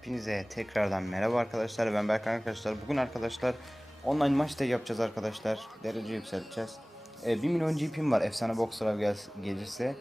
Hepinize tekrardan merhaba arkadaşlar. Ben Berkan arkadaşlar. Bugün arkadaşlar online maç da yapacağız arkadaşlar. Derece yükselteceğiz. Ee, 1 milyon GP'm var. Efsane boxer'a gel gelirse.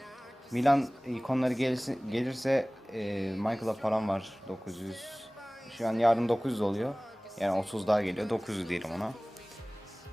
Milan ikonları gelirse, gelirse e, Michael'a param var. 900. Şu an yarın 900 oluyor. Yani 30 daha geliyor. 900 diyelim ona.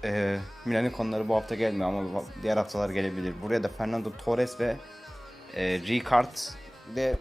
Ee, Milan ikonları bu hafta gelmiyor ama diğer haftalar gelebilir. Buraya da Fernando Torres ve e, Ricard ve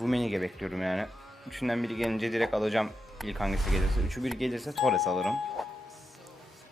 Rummenigge bekliyorum yani. Üçünden biri gelince direkt alacağım ilk hangisi gelirse. Üçü bir gelirse Torres alırım.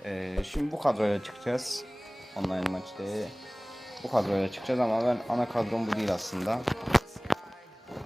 Ee, şimdi bu kadroyla çıkacağız. Online maçta. Bu kadroyla çıkacağız ama ben ana kadrom bu değil aslında.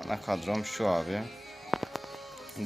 Ana kadrom şu abi.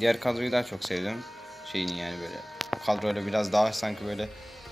Diğer kadroyu daha çok sevdim. Şeyini yani böyle. Bu kadroyla biraz daha sanki böyle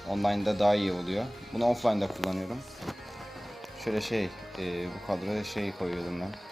online'da daha iyi oluyor. Bunu offline'da kullanıyorum. Şöyle şey, e, bu kadroya şey koyuyordum ben.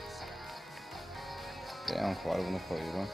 Beyank var bunu koyuyorum.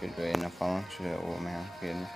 Pirlo yerine falan şuraya olmayan yerine.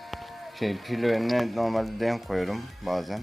Şey Pirlo yerine normalde Dejan koyuyorum bazen.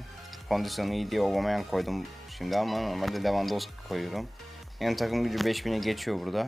Kondisyonu iyi diye Aubameyang koydum şimdi ama normalde Lewandowski koyuyorum. Yani takım gücü 5000'e geçiyor burada.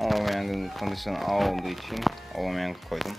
Aubameyang'ın kondisyonu A olduğu için Aubameyang koydum.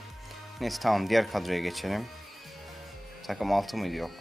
Neyse tamam diğer kadroya geçelim. Takım 6 mıydı yok.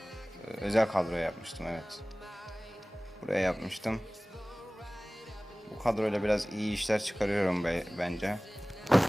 Ee, Özel kadroya yapmıştım evet. Buraya yapmıştım. Bu kadroyla biraz iyi işler çıkarıyorum be, bence.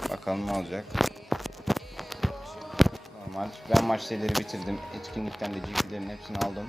Bakalım ne olacak. Normal. Ben maç serileri bitirdim. Etkinlikten de GP'lerin hepsini aldım.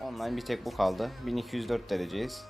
Online bir tek bu kaldı. 1204 dereceyiz.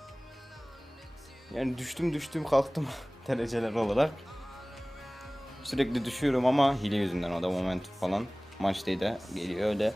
Yani düştüm düştüm kalktım dereceler olarak. Sürekli düşüyorum ama hile yüzünden o da momentum falan. Maçta da geliyor öyle.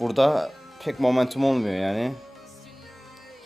Burada pek momentum olmuyor yani.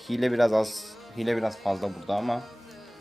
Hile biraz az, hile biraz fazla burada ama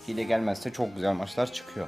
hile gelmezse çok güzel maçlar çıkıyor.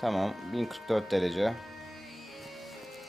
Tamam 1044 derece.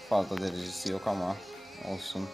Fazla derecesi yok ama olsun.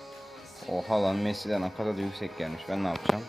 Oha lan Messi'den Nakata da yüksek gelmiş. Ben ne yapacağım?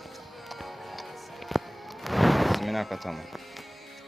Messi mi Nakata mı?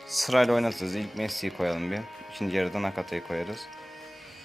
Sırayla oynatırız. İlk Messi'yi koyalım bir. İkinci yarıda Nakata'yı koyarız.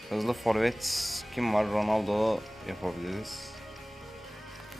Hızlı forvet kim var? Ronaldo yapabiliriz.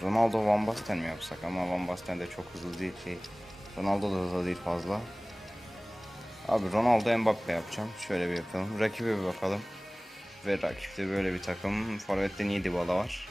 Ronaldo Van Basten mi yapsak ama Van Basten de çok hızlı değil şey. Ronaldo da hızlı değil fazla. Abi Ronaldo Mbappe yapacağım. Şöyle bir yapalım. Rakibe bir bakalım. Ve rakipte böyle bir takım. Forvet'te niye Dybala var?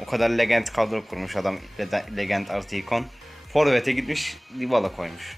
O kadar legend kadro kurmuş adam. Le- Legend artı ikon. Forvet'e gitmiş Dybala koymuş.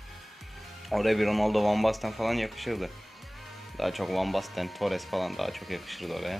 Oraya bir Ronaldo Van Basten falan yakışırdı. Daha çok Van Basten, Torres falan daha çok yakışırdı oraya.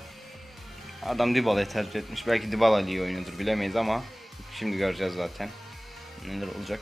Adam Dybala'yı tercih etmiş. Belki Dybala iyi oynuyordur bilemeyiz ama şimdi göreceğiz zaten. Neler olacak.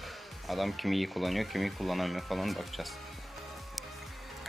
Adam kimi iyi kullanıyor, kimi iyi kullanamıyor falan bakacağız.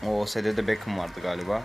O OSD'de Beckham vardı galiba.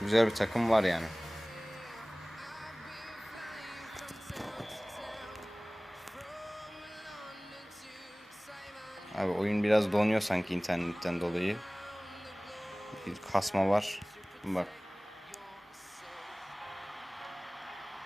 Güzel bir takım var yani. Abi oyun biraz donuyor sanki internetten dolayı. Bir kasma var. Bak.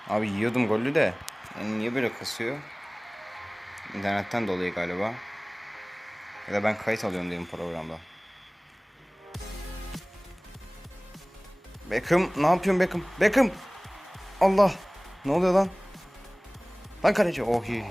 Abi yiyordum golü de. Yani niye böyle kasıyor? İnternetten dolayı galiba. Ya da ben kayıt alıyorum diyelim programda. Beckham ne yapıyorsun Beckham? Beckham! Allah! Ne oluyor lan? Lan kaleci oh iyi.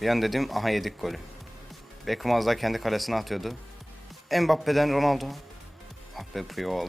Bir an dedim aha yedik golü. Beckham az daha kendi kalesine atıyordu. Mbappe'den Ronaldo. Ah be Puyol.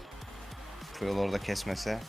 Puyol orada kesmese.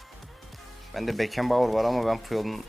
Ben de Beckenbauer var ama ben Puyol'un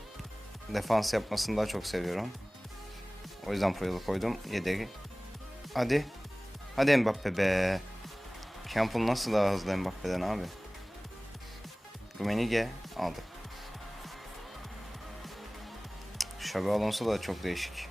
defans yapmasını daha çok seviyorum. O yüzden Puyol'u koydum. Yedeği. Hadi. Hadi Mbappe be. Campbell nasıl daha hızlı Mbappe'den abi? Rumenige aldık. Xabi Alonso da çok değişik.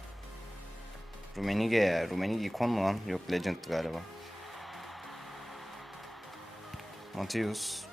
Rumenige ya. Rumenige ikon mu lan? Yok Legend galiba. Matius.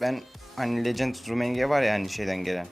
Ben hani Legend Rumenige var ya hani şeyden gelen.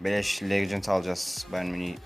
Beleş Legend alacağız Bayern Münih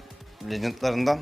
Legend'larından.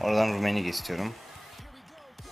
Oradan Rumenige istiyorum.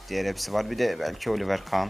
Diğer hepsi var. Bir de belki Oliver Kahn.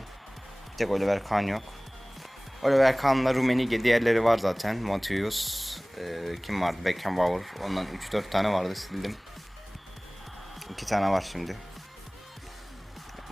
Bir tek Oliver Kahn yok. Oliver Kahn'la Rumenige diğerleri var zaten. Matius. e, kim vardı? Beckenbauer. Ondan 3-4 tane vardı sildim. 2 tane var şimdi.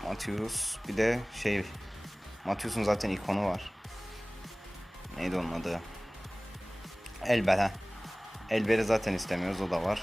Matius. Bir de şey Matius'un zaten ikonu var. Neydi onun adı? Elber ha. Elber'i zaten istemiyoruz o da var.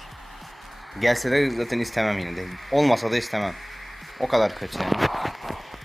Gelse de zaten istemem yine de. Olmasa da istemem. O kadar kötü yani.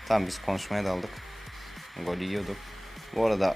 Tamam biz konuşmaya daldık. Gol yiyorduk. Bu arada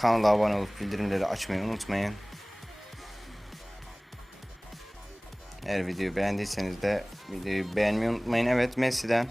kanala abone olup bildirimleri açmayı unutmayın. Eğer videoyu beğendiyseniz de videoyu beğenmeyi unutmayın. Evet Messi'den.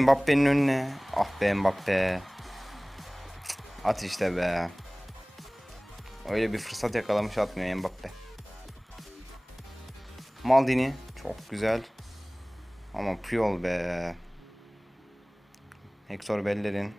Mbappe'nin önüne. Ah be Mbappe. At işte be. Öyle bir fırsat yakalamış atmıyor Mbappe. Maldini çok güzel. Ama Puyol be. Hector Bellerin.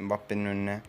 Mbappe'nin önüne.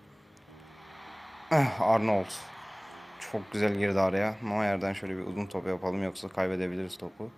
Ah, Arnold. Çok güzel girdi araya. Neuer'den şöyle bir uzun top yapalım yoksa kaybedebiliriz topu.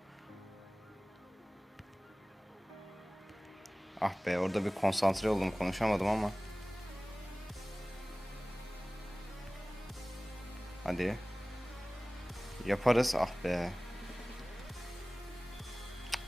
Ah be orada bir konsantre oldum konuşamadım ama. Hadi. Yaparız ah be.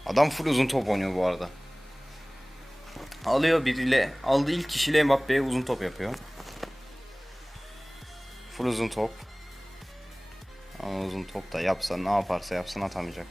Adam full uzun top oynuyor bu arada. Alıyor biriyle, aldığı ilk kişiyle Mbappe'ye uzun top yapıyor. Full uzun top. Ama uzun top da yapsa ne yaparsa yapsın atamayacak.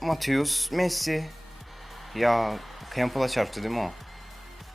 Matius, Messi. Ya Campbell'a çarptı değil mi o?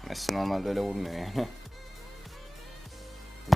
Messi normalde öyle vurmuyor yani.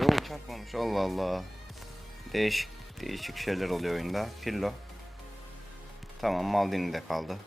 Yok çarpmamış Allah Allah. Değişik değişik şeyler oluyor oyunda. Pirlo. Tamam Maldini de kaldı.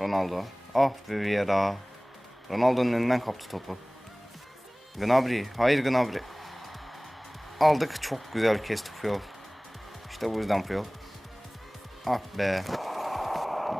Ronaldo. Ah be Vieira. Ronaldo'nun önünden kaptı topu. Gnabry. Hayır Gnabry. Aldık. Çok güzel kesti Puyol. İşte bu yüzden Puyol. Ah be.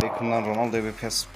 Beckham'dan Ronaldo'ya bir pes,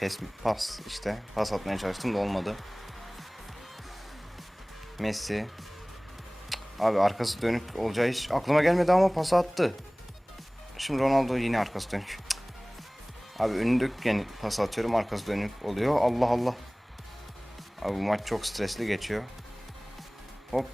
pes, pas işte. Pas atmaya çalıştım da olmadı. Messi. Abi arkası dönük olacağı hiç aklıma gelmedi ama pas attı. Şimdi Ronaldo yine arkası dönük. Abi önü yani pas atıyorum arkası dönük oluyor. Allah Allah. Abi bu maç çok stresli geçiyor. Hop.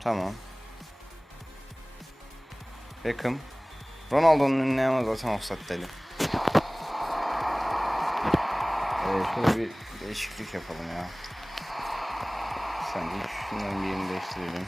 Tamam. Beckham. Ronaldo'nun önüne ama zaten offside'deydi. Evet şöyle bir değişiklik yapalım ya. Sen de şunların bir yerini değiştirelim.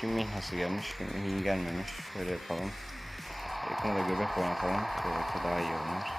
Kim Minhas'ı gelmiş, kim Min gelmemiş. Şöyle yapalım. Yakını da göbek oynatalım. Göbekte daha iyi oynar.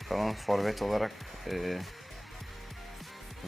Bakalım forvet olarak e,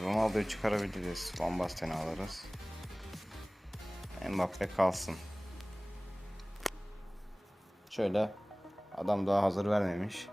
Ronaldo'yu çıkarabiliriz. Van Basten'i alırız. Mbappe kalsın. Şöyle adam daha hazır vermemiş.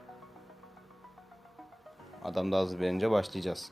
Adam da hazır verince başlayacağız.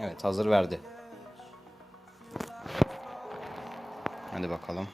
Evet hazır verdi. Hadi bakalım.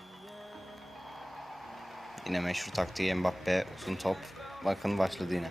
Yine meşhur taktiği Mbappe uzun top. Bakın başladı yine.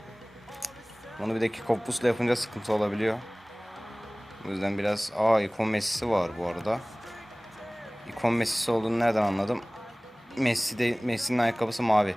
Bunu bir de kickopusla yapınca sıkıntı olabiliyor. O yüzden biraz... Aa ikon Messi'si var bu arada. İkon Messi'si olduğunu nereden anladım? Messi de Messi'nin ayakkabısı mavi.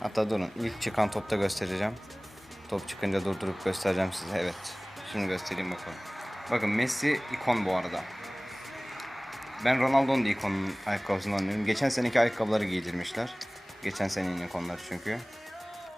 Hatta durun. ilk çıkan topta göstereceğim. Top çıkınca durdurup göstereceğim size. Evet. Şimdi göstereyim bakalım. Bakın Messi ikon bu arada. Ben Ronaldo'nun da ikonun ayakkabısını anlıyorum. Geçen seneki ayakkabıları giydirmişler. Geçen senenin ikonları çünkü.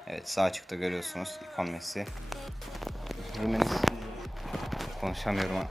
Evet sağ açıkta görüyorsunuz ikon Messi. Rumeni konuşamıyorum ha.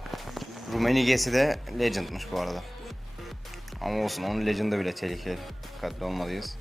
Rumenigesi de Legend'mış bu arada. Ama olsun onun Legend'ı bile tehlikeli. Dikkatli olmalıyız.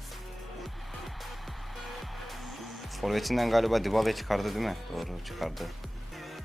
Forvetinden galiba Dybala'yı çıkardı değil mi? Doğru çıkardı.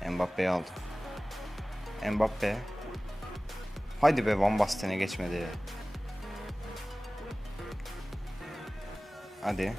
Mbappe'yi aldı. Mbappe. Haydi be Van Basten'e geçmedi. Hadi.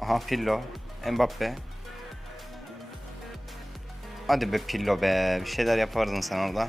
Aha Pirlo. Mbappe. Hadi be Pirlo be. Bir şeyler yapardın sen orada.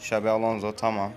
Xabi Alonso tamam.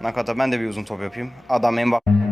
Nakata ben de bir uzun top yapayım. Adam Mbappe.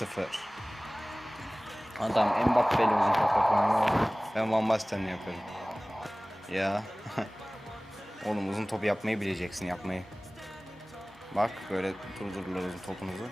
1-0. Adam Mbappe ile uzun top yapıyor. Ben Van Basten'le yapıyorum. Ya. Oğlum uzun top yapmayı bileceksin yapmayı. Bak böyle durdururlar uzun topunuzu.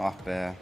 Ah be.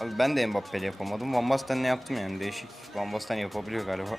Abi ben de Mbappe'li yapamadım. Van Basten'le yaptım yani değişik. Van Basten yapabiliyor galiba.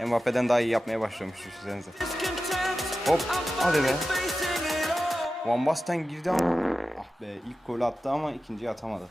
Mbappe'den daha iyi yapmaya başlamış düşünsenize. Hop hadi be. Van Basten girdi ama ah be ilk golü attı ama ikinciyi atamadı.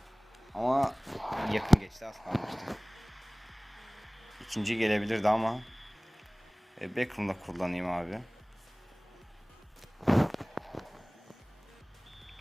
Ama yakın geçti az kalmıştı. İkinci gelebilirdi ama e, Beckham'da kullanayım abi.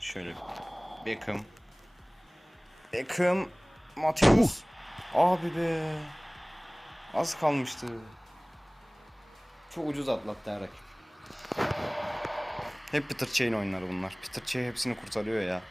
Şöyle Beckham Beckham Mateus Abi be Az kalmıştı Çok ucuz atlattı her rakip. Hep Peter Chain oyunları bunlar. Peter Chain hepsini kurtarıyor ya.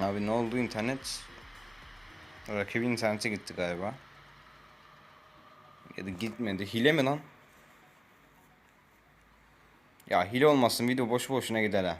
Abi ne oldu internet? Rakibin internete gitti galiba. Ya da gitmedi. Hile mi lan? Ya hile olmasın video boşu boşuna gider ha.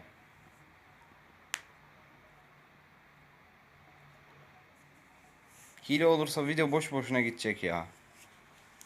Hile olursa video boş boşuna gidecek ya.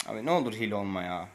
Abi ne olur hile olma ya.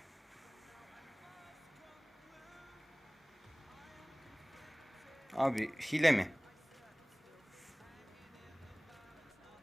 Abi hile mi?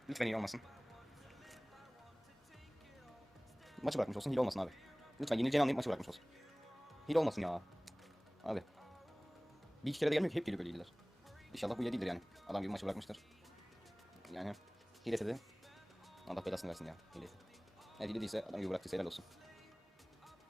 Lütfen hile olmasın. Maçı bırakmış olsun hile olmasın abi. Lütfen yenileceğini anlayıp maçı bırakmış olsun. Hile olmasın ya. Abi. Bir iki kere de gelmiyor ki hep geliyor böyle hileler. İnşallah bu hile değildir yani. Adam gibi maçı bırakmıştır. Yani hilese de Allah belasını versin ya hilesi. Eğer hile değilse adam gibi bıraktıysa helal olsun.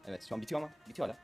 Evet şu an bitiyor ama bitiyor hala.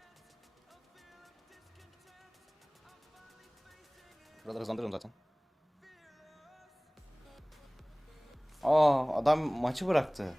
Buraları hızlandırırım zaten. Aa adam maçı bıraktı.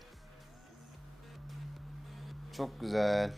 Çok güzel.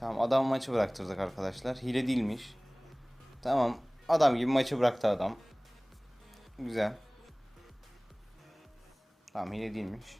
Tamam adam maçı bıraktırdık arkadaşlar. Hile değilmiş. Tamam adam gibi maçı bıraktı adam. Güzel. Tamam hile değilmiş.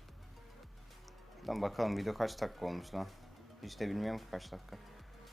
Lan bakalım video kaç dakika olmuş lan. Hiç de bilmiyorum ki kaç dakika.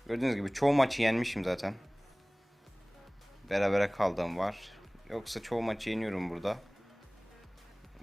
Gördüğünüz gibi çoğu maçı yenmişim zaten. Berabere kaldığım var. Yoksa çoğu maçı yeniyorum burada.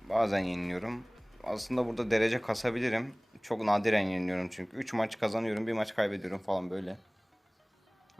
Bazen yeniliyorum. Aslında burada derece kasabilirim. Çok nadiren yeniliyorum çünkü. 3 maç kazanıyorum, bir maç kaybediyorum falan böyle.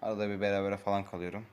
Arada bir berabere falan kalıyorum.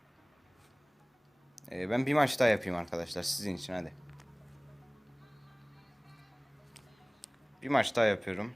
Ee, ben bir maç daha yapayım arkadaşlar sizin için hadi. Bir maç daha yapıyorum.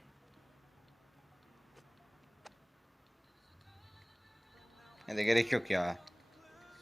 Ya da gerek yok ya.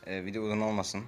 Ee, video uzun olmasın.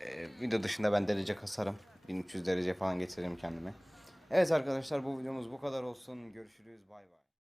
Ee, video dışında ben derece kasarım. 1300 derece falan getiririm kendime. Evet arkadaşlar bu videomuz bu kadar olsun. Görüşürüz. Bay bay.